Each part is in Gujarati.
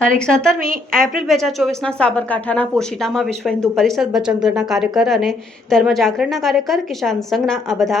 તારીખ સત્તરમી એપ્રિલ બે હજાર ચોવીસના સાબરકાંઠાના પોશીનામાં વિશ્વ હિન્દુ પરિષદ બજરંગ કાર્યકર અને ધર્મ જાગરણના કાર્યકર કિસાન સંઘના આ બધા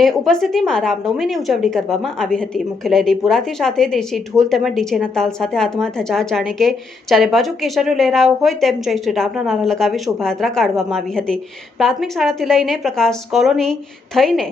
ને ઉપસ્થિતિમાં રામનવમીની ઉજવણી કરવામાં આવી હતી. મુખ્ય લહેરી પુરાથી સાથે દેશી ઢોલ તેમજ ડીજેના તાલ સાથે હાથમાં ધજા, જાણે કે ચારે બાજુ કેસરીઓ લહેરાયો હોય તેમ જય શ્રી રામના નારા લગાવી શોભાયાત્રા કાઢવામાં આવી હતી. પ્રાથમિક શાળાથી લઈને પ્રકાશ કોલોની થઈને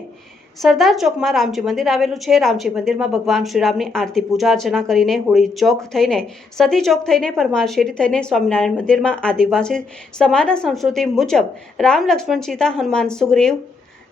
સરદાર ચોકમાં રામજી મંદિર આવેલું છે. રામજી મંદિરમાં ભગવાન શ્રીરામની આરતી પૂજા અર્ચના કરીને હોળી ચોક થઈને, સતી ચોક થઈને, પરમાર શેરી થઈને સ્વામિનારાયણ મંદિરમાં આદિવાસી સમાજના સંસ્કૃતિ મુજબ રામ, લક્ષ્મણ, સીતા, હનુમાન સુગ્રીવ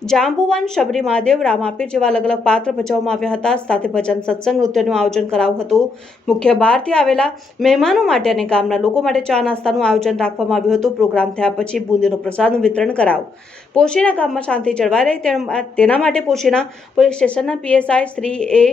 જાંબુવાન શબરી મહાદેવ, રામાપીર જેવા અલગ અલગ પાત્ર ભજવવામાં આવ્યા હતા. સાથે ભજન સત્સંગ નૃત્યનું આયોજન કરાયું હતું. મુખ્ય બહારથી આવેલા મહેમાનો માટે અને ગામના લોકો માટે ચા નાસ્તાનું આયોજન રાખવામાં આવ્યું હતું. પ્રોગ્રામ થયા પછી બુંદીનું પ્રસાદનું વિતરણ કરાયું. પોશીના ગામમાં શાંતિ જળવાઈ રહી. તેના માટે પોશીના પોલીસ સ્ટેશનના પીએસઆઈ શ્રી એ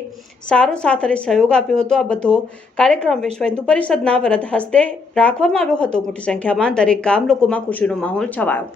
સારો સાથ અને સહયોગ આપ્યો હતો. આ બધો કાર્યક્રમ વિશ્વ હિન્દુ પરિષદના વરદ હસ્તે રાખવામાં આવ્યો હતો. મોટી સંખ્યામાં દરેક ગામ લોકોમાં ખુશીનો માહોલ છવાયો.